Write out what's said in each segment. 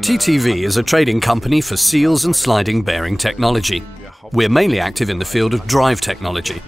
TTV is a trading company for seals and sliding bearing technology. We're mainly active in the field of drive technology.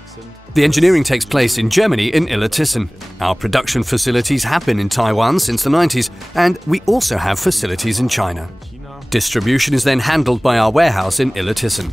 The engineering takes place in Germany in Illertissen. Our production facilities have been in Taiwan since the 90s, and we also have facilities in China. Distribution is then handled by our warehouse in Illertissen.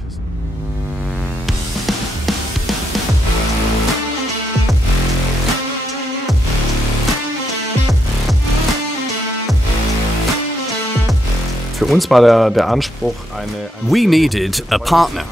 Für uns war der, der Anspruch, eine, eine We needed a partner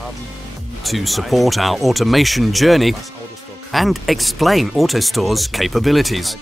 to support our automation journey and explain AutoStore's capabilities.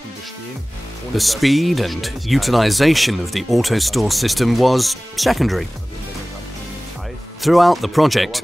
The speed and utilization of the AutoStore system was secondary. Throughout the project,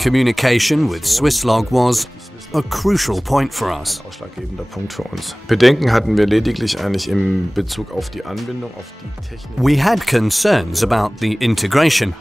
communication with Swisslog was a crucial point for us. ausschlaggebender Punkt für uns. Bedenken hatten wir lediglich eigentlich im Bezug auf die Anbindung, auf die Technik. We had concerns about the integration,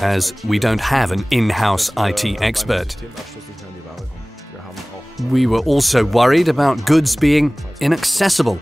as we don't have an in-house IT expert. Systemabschluss nicht mehr in die Ware kommt. Wir haben auch We were also worried about goods being inaccessible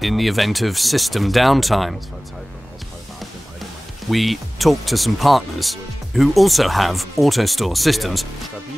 in the event of system downtime. Ausfallzeiten und Ausfallraten im Allgemeinen. We talked to some partners who also have AutoStore systems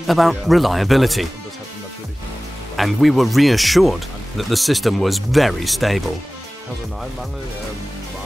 about reliability, and we were reassured that the system was very stable.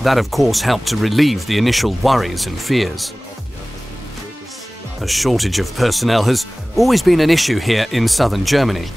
That, of course, helped to relieve the initial worries and fears. A shortage of personnel has always been an issue here in southern Germany.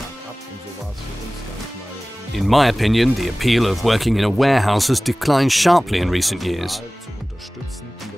In my opinion, the appeal of working in a warehouse has declined sharply in recent years.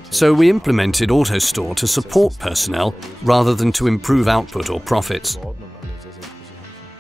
So we implemented AutoStore to support personnel rather than to improve output or profits.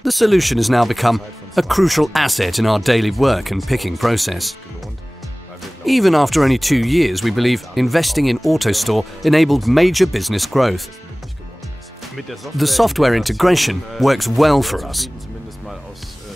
The solution has now become a crucial asset in our daily work and picking process. Even after only two years, we believe investing in AutoStore enabled major business growth. The software integration works well for us,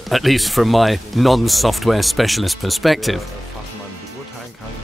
at least from my non software specialist perspective.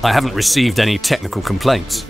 I haven't received any technical complaints.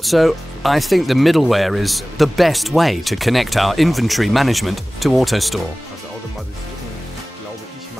So I think the middleware is the best way to connect our inventory management to AutoStore.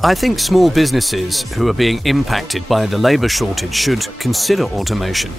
I think small businesses who are being impacted by the labour shortage should consider automation.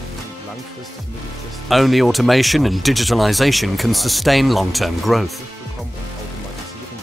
Only automation and digitalization can sustain long term growth.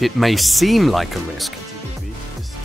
It may seem like a risk,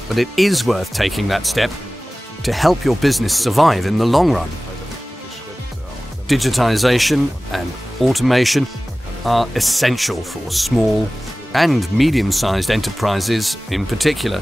but it is worth taking that step to help your business survive in the long run. Digitization and automation are essential for small and medium sized enterprises in particular.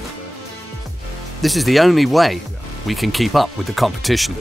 This is the only way we can keep up with the competition.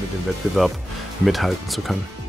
mit dem Wettbewerb mithalten zu können.